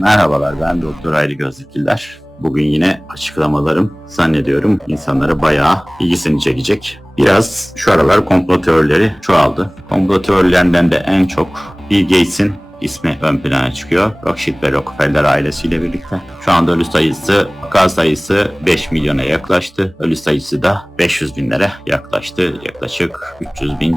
Merhabalar ben Doktor Hayri Gözlükliler. Bugün yine açıklamalarım zannediyorum insanlara bayağı ilgisini çekecek. Biraz şu aralar komplo teorileri çoğaldı. Komplo teorilerinden de en çok Bill Gates'in ismi ön plana çıkıyor. Rothschild ve Rockefeller ailesiyle birlikte. Şu anda ölü sayısı, vaka sayısı 5 milyona yaklaştı. Ölü sayısı da 500 binlere yaklaştı. Yaklaşık 300 bin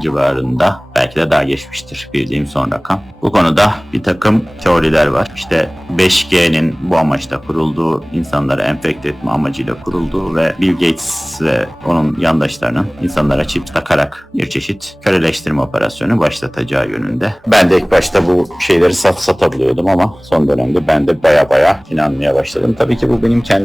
civarında. Belki de daha geçmiştir bildiğim son rakam. Bu konuda bir takım teoriler var. İşte 5G'nin bu amaçla kurulduğu, insanları enfekte etme amacıyla kurulduğu ve Bill Gates ve onun yandaşlarının insanlara çip takarak bir çeşit köleleştirme operasyonu başlatacağı yönünde. Ben de ilk başta bu şeyleri sat satabiliyordum ama son dönemde ben de baya baya inanmaya başladım. Tabii ki bu benim kendi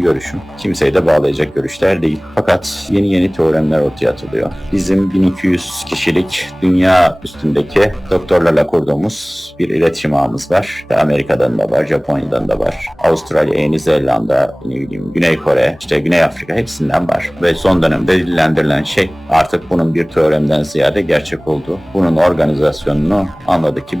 görüşüm. Kimseyi de bağlayacak görüşler değil. Fakat yeni yeni teoremler ortaya atılıyor. Bizim 1200 kişilik dünya üstündeki doktorlarla kurduğumuz bir iletişim ağımız var. Amerika'dan da var, Japonya'dan da var. Avustralya, Yeni Zelanda, ne bileyim, Güney Kore, işte Güney Afrika hepsinden var. Ve son dönemde dillendirilen şey artık bunun bir teoremden ziyade gerçek oldu. Bunun organizasyonunu anladık ki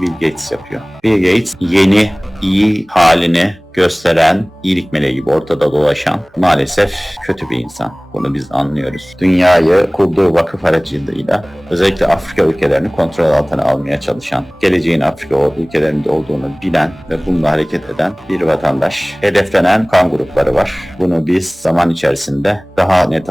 Bill Gates yapıyor. Bill Gates yeni iyi halini gösteren, iyilik meleği gibi ortada dolaşan maalesef kötü bir insan. Bunu biz anlıyoruz. Dünyayı kurduğu vakıf aracılığıyla özellikle Afrika ülkelerini kontrol altına almaya çalışan, geleceğin Afrika ülkelerinde olduğunu bilen ve bununla hareket eden bir vatandaş. Hedeflenen kan grupları var. Bunu biz zaman içerisinde daha net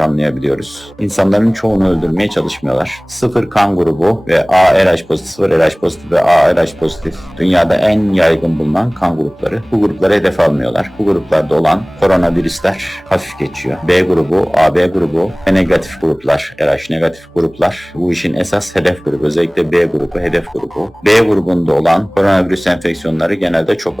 anlayabiliyoruz. İnsanların çoğunu öldürmeye çalışmıyorlar. Sıfır kan grubu ve A RH pozitif, sıfır RH pozitif ve A RH pozitif dünyada en yaygın bulunan kan grupları. Bu grupları hedef almıyorlar. Bu gruplarda olan koronavirüsler hafif geçiyor. B grubu, AB grubu ve negatif gruplar, RH negatif gruplar bu işin esas hedef grubu. Özellikle B grubu hedef grubu. B grubunda olan koronavirüs enfeksiyonları genelde çok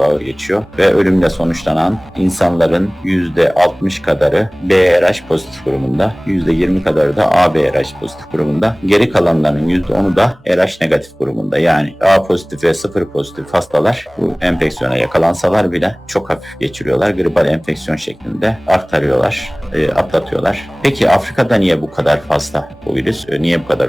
ağır geçiyor ve ölümle sonuçlanan insanların %60 kadarı BRH pozitif grubunda, %20 kadarı da ABRH pozitif grubunda. Geri kalanların %10'u da RH negatif grubunda. Yani A pozitif ve 0 pozitif hastalar bu enfeksiyona yakalansalar bile çok hafif geçiriyorlar. Gribal enfeksiyon şeklinde aktarıyorlar, e, atlatıyorlar. Peki Afrika'da niye bu kadar fazla bu virüs? E, niye bu kadar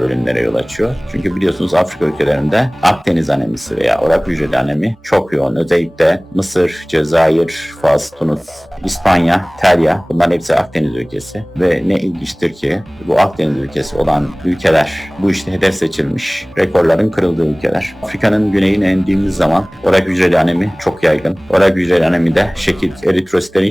ölümlere yol açıyor? Çünkü biliyorsunuz Afrika ülkelerinde Akdeniz anemisi veya orak hücreli anemi çok yoğun. Özellikle Mısır, Cezayir, Fas, Tunus, İspanya, Terya bunların hepsi Akdeniz ülkesi. Ve ne ilginçtir ki bu Akdeniz ülkesi olan ülkeler bu işte hedef seçilmiş, rekorların kırıldığı ülkeler. Afrika'nın güneyine indiğimiz zaman orak hücreli anemi çok yaygın. Orak hücreli anemide şekil, eritrositlerin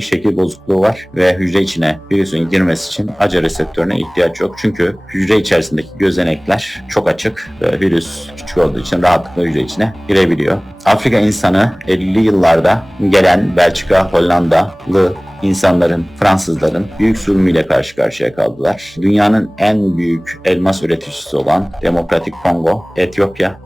şekil bozukluğu var ve hücre içine virüsün girmesi için ACE reseptörüne ihtiyaç yok. Çünkü hücre içerisindeki gözenekler çok açık ve virüs küçük olduğu için rahatlıkla hücre içine girebiliyor. Afrika insanı 50'li yıllarda gelen Belçika, Hollandalı insanların, Fransızların büyük zulmüyle karşı karşıya kaldılar. Dünyanın en büyük elmas üreticisi olan Demokratik Kongo, Etiyopya,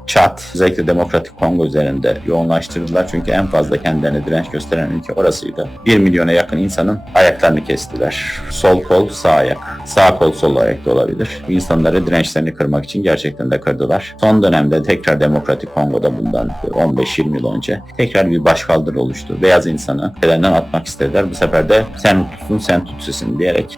Çat, özellikle Demokratik Kongo üzerinde yoğunlaştırdılar. Çünkü en fazla kendilerine direnç gösteren ülke orasıydı. 1 milyona yakın insanın ayaklarını kestiler. Sol kol, sağ ayak. Sağ kol, sol ayak da olabilir. İnsanları dirençlerini kırmak için gerçekten de kırdılar. Son dönemde tekrar Demokratik Kongo'da bundan 15-20 yıl önce tekrar bir başkaldırı oluştu. Beyaz insanı ellerinden atmak istediler. Bu sefer de sen tutsun sen tut diyerek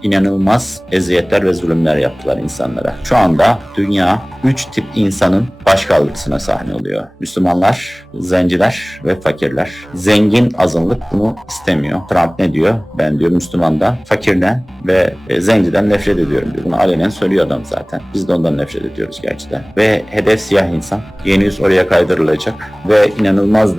inanılmaz eziyetler ve zulümler yaptılar insanlara. Şu anda dünya 3 tip insanın başkaldırısına sahne oluyor. Müslümanlar, zenciler ve fakirler. Zengin azınlık bunu istemiyor. Trump ne diyor? Ben diyor Müslümandan, fakirden ve e, zenciden nefret ediyorum diyor. Bunu alenen söylüyor adam zaten. Biz de ondan nefret ediyoruz gerçekten. Ve hedef siyah insan. Yeni yüz oraya kaydırılacak ve inanılmaz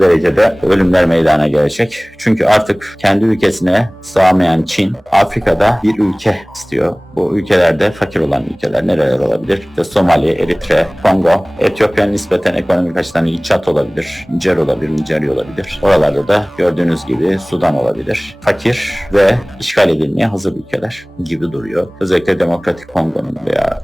derecede ölümler meydana gelecek. Çünkü artık kendi ülkesine sağmayan Çin, Afrika'da bir ülke istiyor. Bu ülkelerde fakir olan ülkeler nereler olabilir? İşte Somali, Eritre, Kongo, Etiyopya nispeten ekonomik açıdan iyi Çat olabilir, Nijer olabilir, Nijerya olabilir. Oralarda da gördüğünüz gibi Sudan olabilir. Fakir ve işgal edilmeye hazır ülkeler gibi duruyor. Özellikle Demokratik Kongo'nun veya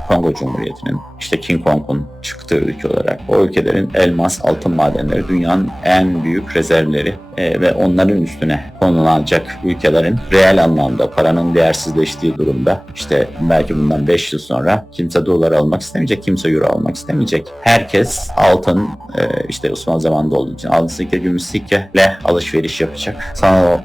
Kongo Cumhuriyeti'nin işte King Kong'un çıktığı ülke olarak o ülkelerin elmas, altın madenleri dünyanın en büyük rezervleri e, ve onların üstüne konulacak ülkelerin reel anlamda paranın değersizleştiği durumda işte belki bundan 5 yıl sonra kimse dolar almak istemeyecek, kimse euro almak istemeyecek. Herkes altın e, işte Osmanlı zamanında olduğu için altın sikke, gümüş sikkeyle alışveriş yapacak. Sana o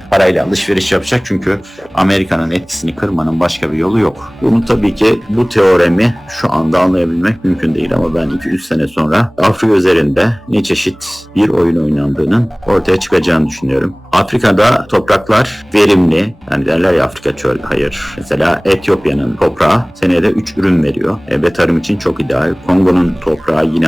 parayla alışveriş yapacak çünkü Amerika'nın etkisini kırmanın başka bir yolu yok. Bunu tabii ki bu teoremi şu anda anlayabilmek mümkün değil ama ben 2-3 sene sonra Afrika üzerinde ne çeşit bir oyun oynandığının ortaya çıkacağını olacağını düşünüyorum. Afrika'da topraklar verimli. Yani derler ya Afrika çöl. Hayır. Mesela Etiyopya'nın toprağı senede 3 ürün veriyor. E, ve tarım için çok ideal. Kongo'nun toprağı yine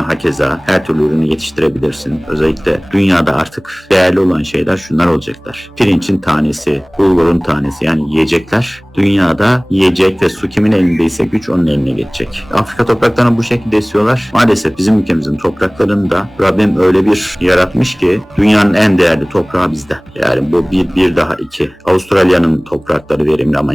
hakeza. Her türlü ürünü yetiştirebilirsin. Özellikle dünyada artık değerli olan şeyler şunlar olacaklar. Pirincin tanesi, bulgurun tanesi yani yiyecekler. Dünyada yiyecek ve su kimin elindeyse güç onun eline geçecek. Afrika topraklarını bu şekilde istiyorlar. Maalesef bizim ülkemizin topraklarında Rabbim öyle bir yaratmış ki dünyanın en değerli toprağı bizde. Yani bu bir, bir daha iki. Avustralya'nın toprakları verimli ama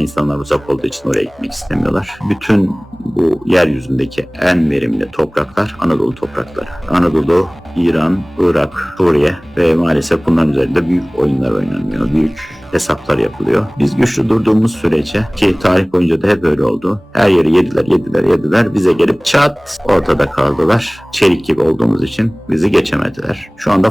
insanlar uzak olduğu için oraya gitmek istemiyorlar. Bütün bu yeryüzündeki en verimli topraklar Anadolu toprakları. Anadolu, İran, Irak, Suriye ve maalesef bunların üzerinde büyük oyunlar oynanıyor. Büyük hesaplar yapılıyor. Biz güçlü durduğumuz sürece ki tarih boyunca da hep öyle oldu. Her yeri yediler, yediler, yediler. Bize gelip çat ortada kaldılar. Çelik gibi olduğumuz için bizi geçemediler. Şu anda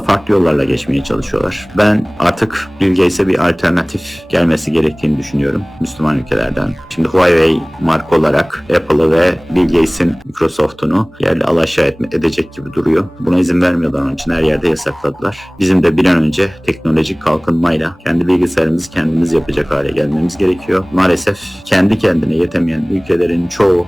farklı yollarla geçmeye çalışıyorlar. Ben artık Bill bir alternatif gelmesi gerektiğini düşünüyorum. Müslüman ülkelerden. Şimdi Huawei marka olarak Apple'ı ve Bill Microsoft'unu yerli alaşağı etme, edecek gibi duruyor. Buna izin vermiyorlar onun için her yerde yasakladılar. Bizim de bir an önce teknolojik kalkınmayla kendi bilgisayarımızı kendimiz yapacak hale gelmemiz gerekiyor. Maalesef kendi kendine yetemeyen ülkelerin çoğu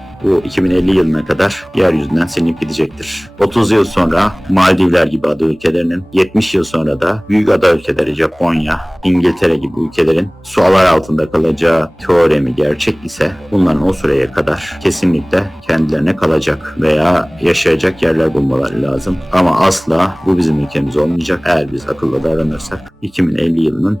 bu 2050 yılına kadar yeryüzünden silinip gidecektir. 30 yıl sonra Maldivler gibi ada ülkelerinin, 70 yıl sonra da büyük ada ülkeleri Japonya, İngiltere gibi ülkelerin sular altında kalacağı teoremi gerçek ise bunların o süreye kadar kesinlikle kendilerine kalacak veya yaşayacak yerler bulmaları lazım. Ama asla bu bizim ülkemiz olmayacak. Eğer biz akıllı davranırsak 2050 yılının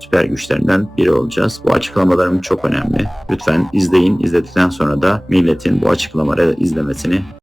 süper güçlerinden biri olacağız. Bu açıklamalarım çok önemli. Lütfen izleyin. İzledikten sonra da milletin bu açıklamaları izlemesini